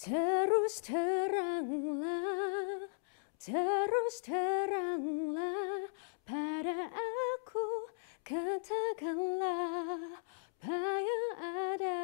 Terus teranglah, terus teranglah pada aku Katakanlah apa yang ada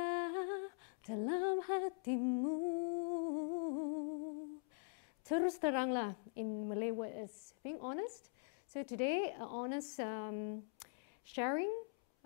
dalam hatimu Terus teranglah in Malay word is being honest. So today, uh, honest um, sharing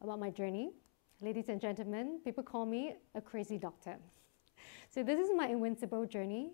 about my journey. Ladies and gentlemen, people call me a crazy doctor. So this is my invincible journey.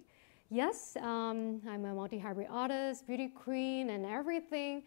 Yes, um, I'm a multi-hybrid artist, beauty queen and everything.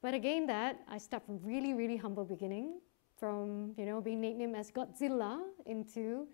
But again that, I start from really, really humble beginning. From, you know, being nicknamed as Godzilla into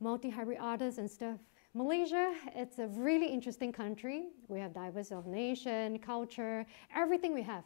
multi-hybrid artist and stuff. Malaysia, it's a really interesting country. We have diverse of nation, culture, everything we have.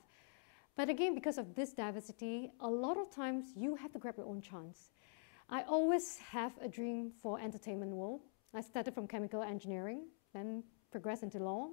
But again, because of this diversity, a lot of times you have to grab your own chance. I always have a dream for entertainment world. I started from chemical engineering, then progressed into law,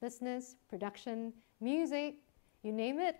business, production, music, you name it,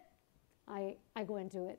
I, I go and do it.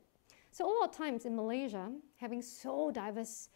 So a lot of times in Malaysia, having so diverse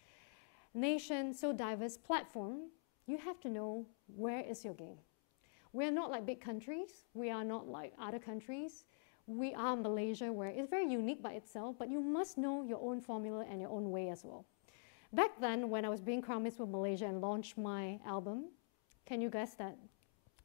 nation, so diverse platform, you have to know where is your game. We're not like big countries. We are not like other countries. We are Malaysia where it's very unique by itself, but you must know your own formula and your own way as well. Back then, when I was being Crown Miss World Malaysia and launched my album, can you guess that?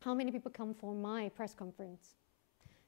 How many people come for my press conference?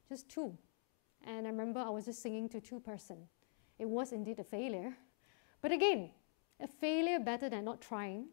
Just two. And I remember I was just singing to two person. It was indeed a failure. But again, a failure better than not trying.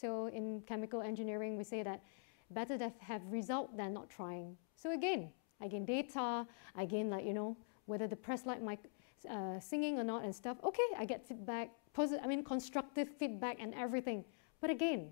So in chemical engineering, we say that better to have result than not trying. So again, I gain data, I gain like, you know, whether the press like my uh, singing or not and stuff. Okay, I get feedback, positive, I mean constructive feedback and everything. But again,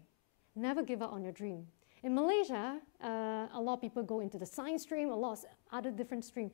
never give up on your dream. In Malaysia, uh, a lot of people go into the science stream, a lot of other different stream.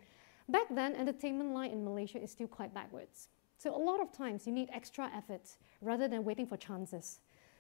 Back then, entertainment line in Malaysia is still quite backwards. So a lot of times you need extra efforts rather than waiting for chances.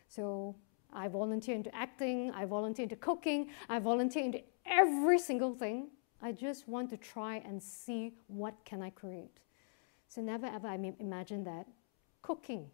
So I volunteer into acting, I volunteer into cooking, I volunteer into every single thing. I just want to try and see what can I create. So never ever I imagine that cooking,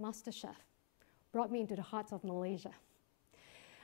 master chef, brought me into the hearts of Malaysia.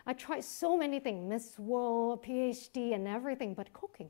I tried so many things, Miss World, PhD and everything, but cooking.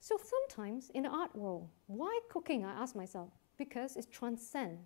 So sometimes in the art world, why cooking, I ask myself? Because it transcends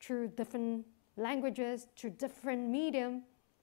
through different languages, through different medium.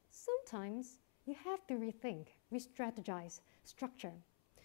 Sometimes you have to rethink, re-strategize, structure.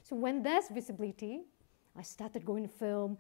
So when there's visibility, I started going to film,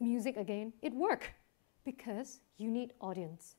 music again, it worked because you need audience.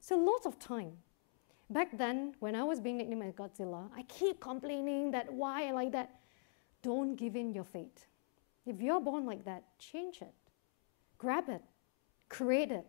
So lots of time. Back then, when I was being nicknamed Godzilla, I keep complaining that why like that. Don't give in your fate. If you're born like that, change it. Grab it. Create it.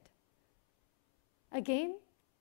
Again,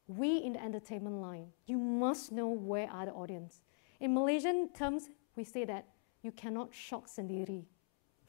we in the entertainment line, you must know where are the audience. In Malaysian terms, we say that you cannot syok sendiri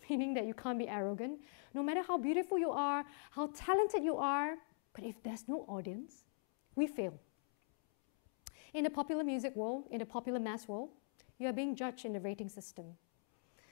meaning that you can't be arrogant. No matter how beautiful you are, how talented you are, but if there's no audience, we fail. In the popular music world, in the popular mass world, you are being judged in the rating system.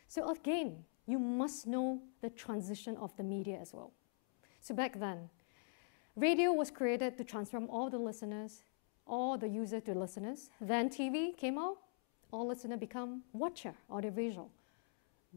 So again, you must know the transition of the media as well. So back then, radio was created to transform all the listeners, all the user to listeners. Then TV came out, all listener become watcher, audiovisual.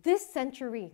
This century,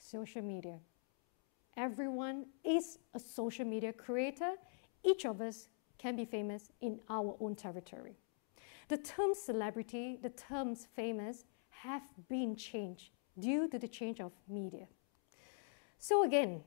social media. Everyone is a social media creator. Each of us can be famous in our own territory. The term celebrity, the terms famous have been changed due to the change of media. So again,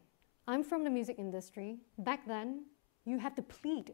I'm from the music industry. Back then, you have to plead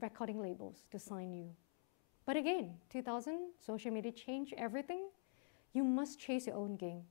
recording labels to sign you. But again, 2000, social media changed everything you must chase your own game.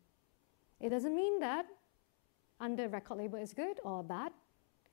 It doesn't mean that under record label is good or bad.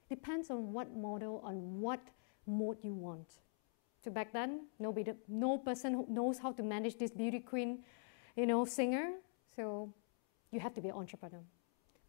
Depends on what model, on what mode you want. So back then, nobody, no person knows how to manage this beauty queen, you know, singer. So you have to be an entrepreneur.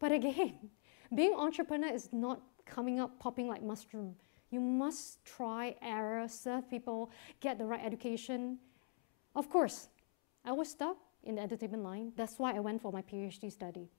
But again, being entrepreneur is not coming up popping like mushroom. You must try, error, serve people, get the right education. Of course, I was stuck in the entertainment line. That's why I went for my PhD study.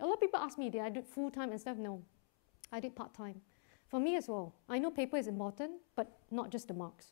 A lot of people ask me, did I do full-time and stuff? No, I did part-time. For me as well, I know paper is important, but not just the marks.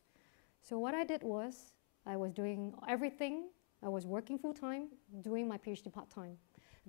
So what I did was, I was doing everything. I was working full time, doing my PhD part time.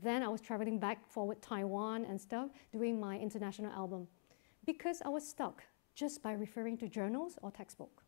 Then I was traveling back forward Taiwan and stuff, doing my international album. Because I was stuck just by referring to journals or textbook.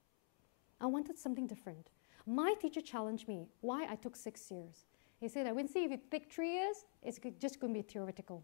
I wanted something different. My teacher challenged me why I took six years. He said I wouldn't see if you take three years, it's just going to be theoretical.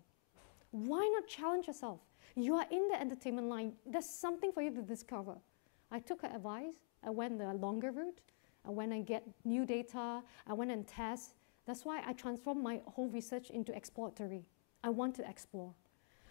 Why not challenge yourself? You are in the entertainment line. There's something for you to discover. I took her advice. I went the longer route. I went and get new data. I went and test. That's why I transformed my whole research into exploratory. I want to explore.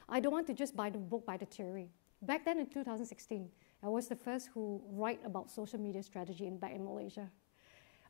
I don't want to just buy the book by the theory. Back then in 2016, I was the first who write about social media strategy in, back in Malaysia.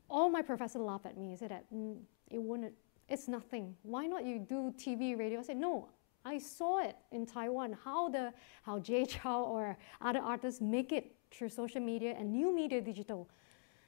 All my professors laughed at me. He said that mm, it wouldn't, it's nothing. Why not you do TV, radio? I said, no, I saw it in Taiwan, how, the, how Jay Chou or other artists make it through social media and new media digital.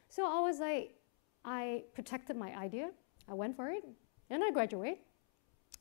So I was like, I protected my idea. I went for it, and I graduate.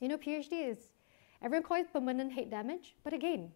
You know, PhD is, everyone calls it permanent head damage, but again,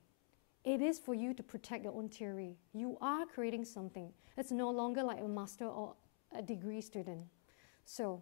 it is for you to protect your own theory. You are creating something. It's no longer like a master or a degree student. So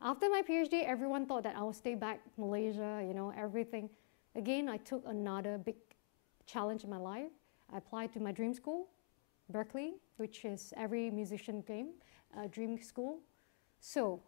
after my PhD, everyone thought that I would stay back Malaysia, you know, everything. Again, I took another big challenge in my life. I applied to my dream school, Berklee, which is every musician game, uh, dream school. So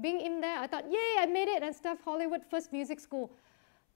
being in there, I thought, yay, I made it and stuff, Hollywood first music school.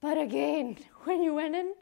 But again, when you went in,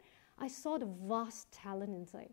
I saw the vast talent inside.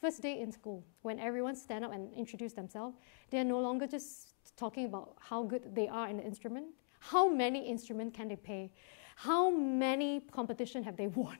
First day in school, when everyone stand up and introduce themselves, they're no longer just talking about how good they are in the instrument. How many instruments can they play? How many competition have they won?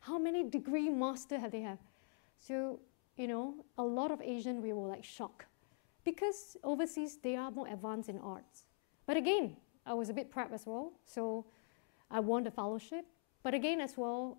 How many degree master have they have? So, you know, a lot of Asian we were like shocked because overseas they are more advanced in arts. But again, I was a bit proud as well, so I won the fellowship. But again, as well,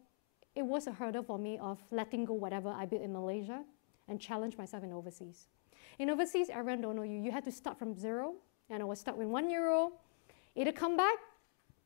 it was a hurdle for me of letting go whatever I built in Malaysia and challenge myself in overseas. In overseas, everyone don't know you. You had to start from zero, and I was stuck with one euro. Either come back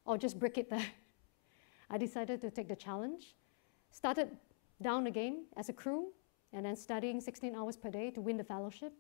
or just break it there. I decided to take the challenge, started down again as a crew, and then studying 16 hours per day to win the fellowship.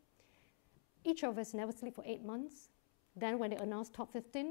Each of us never sleep for eight months. Then when they announced top 15,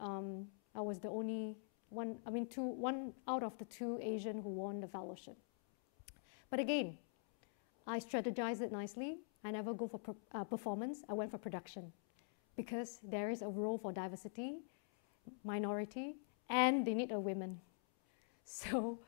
um, I was the only one, I mean, two, one out of the two Asian who won the fellowship. But again, I strategized it nicely. I never go for uh, performance, I went for production because there is a role for diversity, minority, and they need a women. So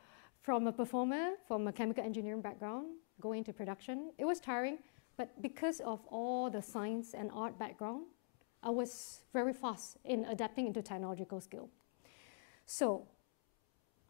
from a performer, from a chemical engineering background, going to production, it was tiring, but because of all the science and art background, I was very fast in adapting into technological skill. So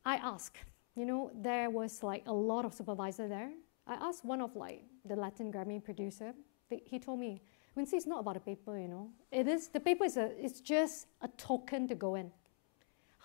I asked, you know, there was like a lot of supervisor there. I asked one of like the Latin Grammy producer. He told me, Wincci, it's not about a paper, you know. It is the paper is a, it's just a token to go in.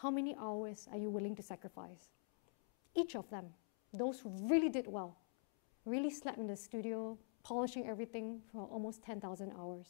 How many hours are you willing to sacrifice? Each of them, those who really did well, really slept in the studio, polishing everything for almost 10,000 hours.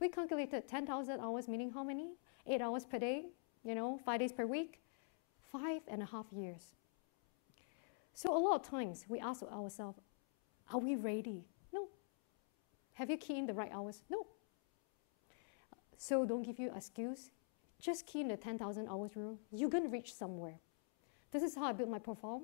We calculated 10,000 hours, meaning how many? Eight hours per day, you know, five days per week, five and a half years. So a lot of times we ask ourselves, are we ready? No. Have you keyed in the right hours? No. So don't give you excuse. Just key in the 10,000 hours rule. You're going to reach somewhere. This is how I built my profile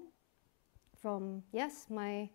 from, yes, my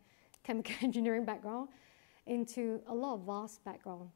chemical engineering background into a lot of vast background.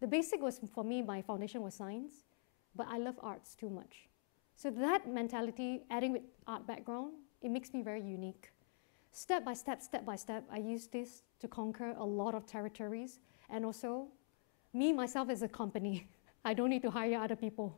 The basic was, for me, my foundation was science but I love arts too much. So that mentality, adding with art background, it makes me very unique. Step by step, step by step, I use this to conquer a lot of territories and also me, myself as a company. I don't need to hire other people.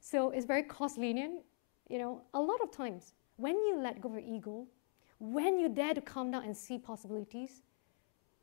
So it's very cost lenient. You know, a lot of times when you let go of your ego, when you dare to come down and see possibilities,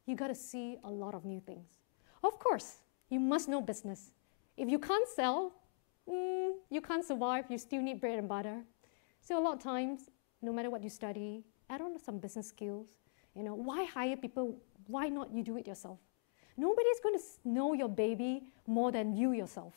you got to see a lot of new things. Of course, you must know business. If you can't sell, mm, you can't survive, you still need bread and butter. So a lot of times, no matter what you study, add on some business skills. You know, why hire people? Why not you do it yourself? Nobody's going to know your baby more than you yourself.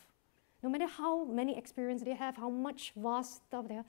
No matter how many experience they have, how much vast stuff they have.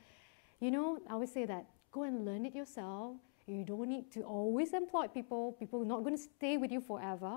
You know, I always say that, go and learn it yourself. You don't need to always employ people. People are not going to stay with you forever.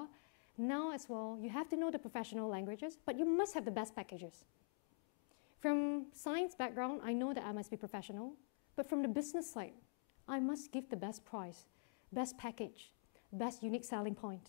Now as well, you have to know the professional languages, but you must have the best packages. From science background, I know that I must be professional, but from the business side, I must give the best price, best package, best unique selling point.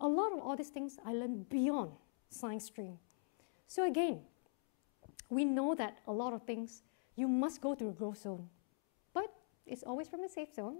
A lot of all these things I learned beyond science stream. So again, we know that a lot of things you must go through a growth zone, but it's always from a safe zone.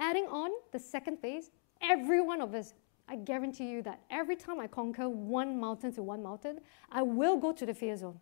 Adding on the second phase, every one of us, I guarantee you that every time I conquer one mountain to one mountain, I will go to the fear zone.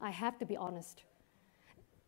I have to be honest.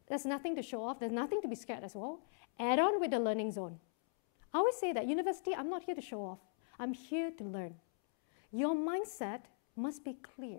There's nothing to show off, there's nothing to be scared as well. Add on with the learning zone. I always say that university, I'm not here to show off, I'm here to learn. Your mindset must be clear.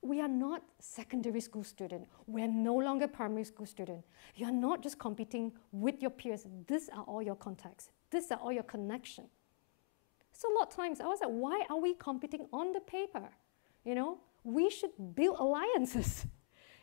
We are not secondary school student. We're no longer primary school student. You're not just competing with your peers. These are all your contacts. These are all your connection. So a lot of times I was like, why are we competing on the paper? You know, we should build alliances.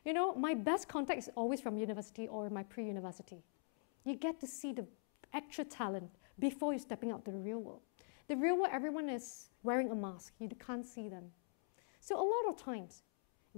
You know, my best contact is always from university or my pre-university. You get to see the extra talent before you're stepping out to the real world. The real world, everyone is wearing a mask. You can't see them. So a lot of times,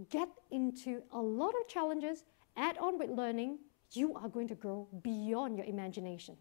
get into a lot of challenges, add on with learning, you are going to grow beyond your imagination.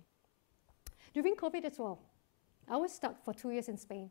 During COVID as well, I was stuck for two years in Spain.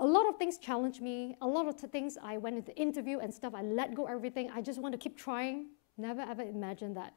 A lot of things challenged me. A lot of things I went into interview and stuff. I let go everything. I just want to keep trying. Never ever imagined that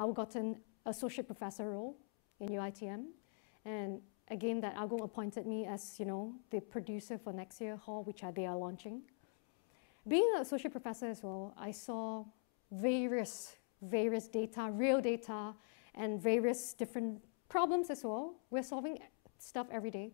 I would gotten associate professor role in UITM. And again, that Argo appointed me as, you know, the producer for next year hall, which are, they are launching. Being an associate professor as well, I saw various, various data, real data, and various different problems as well. We're solving stuff every day.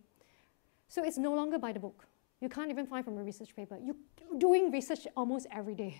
So it's no longer by the book. You can't even find from a research paper. You're doing research almost every day.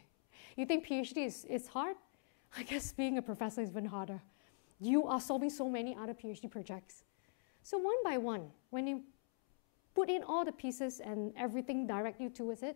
You think PhD is, is hard? I guess being a professor is even harder. You are solving so many other PhD projects. So one by one, when you put in all the pieces and everything direct you towards it,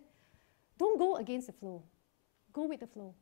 don't go against the flow. Go with the flow.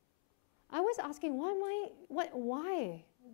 I was asking, why am I, what, why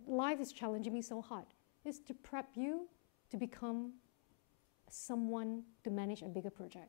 life is challenging me so hard? Is to prep you to become someone to manage a bigger project.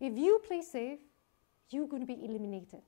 If you play safe, you're going to be eliminated.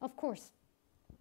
Of course,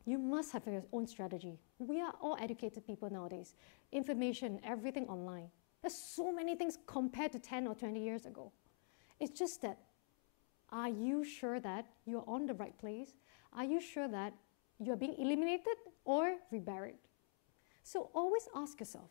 you must have your own strategy. We are all educated people nowadays. Information, everything online. There's so many things compared to 10 or 20 years ago. It's just that, are you sure that you're on the right place? Are you sure that you're being eliminated or reburied? So always ask yourself,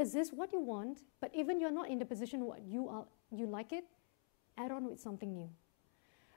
is this what you want? But even you're not in the position what you are, you like it, add on with something new.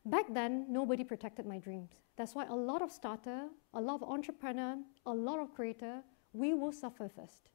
Back then, nobody protected my dreams. That's why a lot of starter, a lot of entrepreneur, a lot of creator, we will suffer first.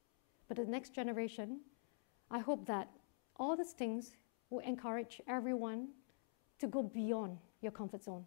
But the next generation, I hope that all these things will encourage everyone to go beyond your comfort zone,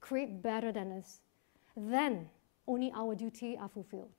create better than us. Then only our duty are fulfilled.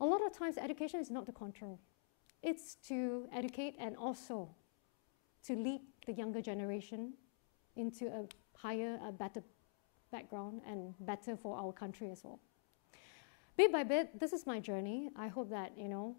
A lot of times, education is not the control. It's to educate and also to lead the younger generation into a higher, a better background and better for our country as well. Bit by bit, this is my journey. I hope that, you know,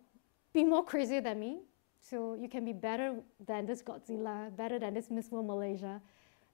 be more crazy than me. So you can be better than this Godzilla, better than this Miss World Malaysia.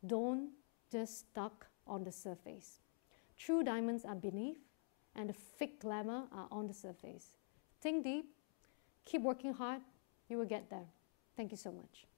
Don't just stuck on the surface. True diamonds are beneath and the fake glamour are on the surface. Think deep, keep working hard, you will get there. Thank you so much.